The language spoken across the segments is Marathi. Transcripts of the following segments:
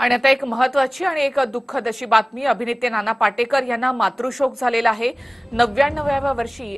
आणि आता एक महत्वाची आणि एक दुःखद अशी बातमी. अभिनेते नाना पाटेकर यांना मातृशोक झालेला आहे. नव्याण्णव्याव्या वर्षी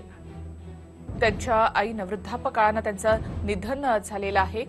त्यांच्या आईनं वृद्धापकाळानं त्यांचं निधन झालेलं आहे.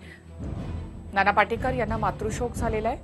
नाना पाटेकर यांना मातृशोक झालेला आहे.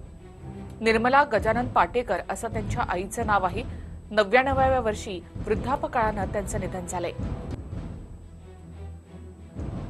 निर्मला गजानन पाटेकर असं त्यांच्या आईचं नाव आहे. नव्याण्णव्या वर्षी वृद्धापकाळानं त्यांचं निधन झालंय.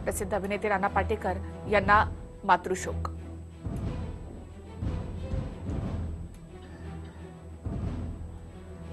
प्रसिद्ध अभिनेते नाना पाटेकर यांना मातृशोक.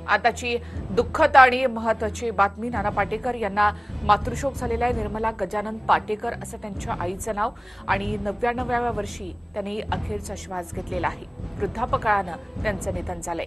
आताची दुःखद आणि महत्वाची बातमी नाना पाटेकर यांना मातृशोक झालेला आहे. निर्मला गजानन पाटेकर असं त्यांच्या आईचं नाव आणि नव्याण्णव्याव्या वर्षी त्यांनी अखेरचा श्वास घेतलेला आहे. वृद्धापकाळानं त्यांचं निधन झालंय.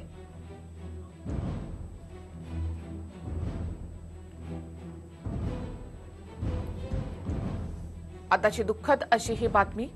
आताची दुःखद अशी ही बातमी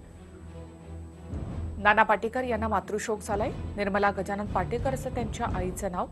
नाना पाटेकर यांना मातृशोक झालाय. निर्मला गजानन पाटेकर असं त्यांच्या आईचं नाव.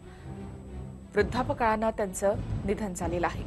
वृद्धापकाळानं त्यांचं निधन झालेलं आहे.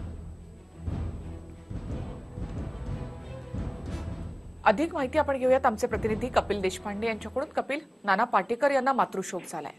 अधिक माहिती आपण घेऊयात आमचे प्रतिनिधी कपिल देशपांडे यांच्याकडून. कपिल नाना पाटेकर यांना मातृशोक झालाय.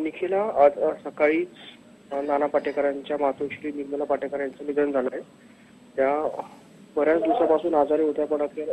निखिला आज सकाळी नाना पाटेकरांच्या मातोश्री निर्मला पाटेकर यांचं निधन झालंय. त्या बऱ्याच दिवसापासून आजारी होत्या पण अखेर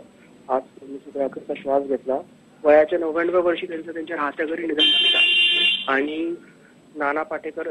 आज त्यांनी सगळ्या अखेरचा श्वास घेतला. वयाच्या नव्याण्णव वर्षी त्यांचं त्यांच्या राहत्या घरी निधन झालं. आणि नाना पाटेकर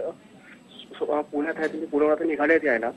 पुण्यात आहेत म्हणजे पुण्यात निघालेत यायला.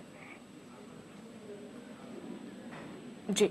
जी.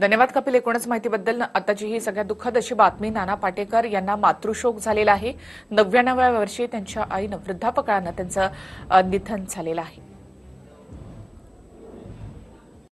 धन्यवाद कपिल एकूणच माहितीबद्दल. आताची ही सगळ्यात दुःखद अशी बातमी नाना पाटेकर यांना मातृशोक झालेला आहे. नव्याण्णव्या वर्षी त्यांच्या आईनं वृद्धापकाळानं त्यांचं निधन झालेलं आहे.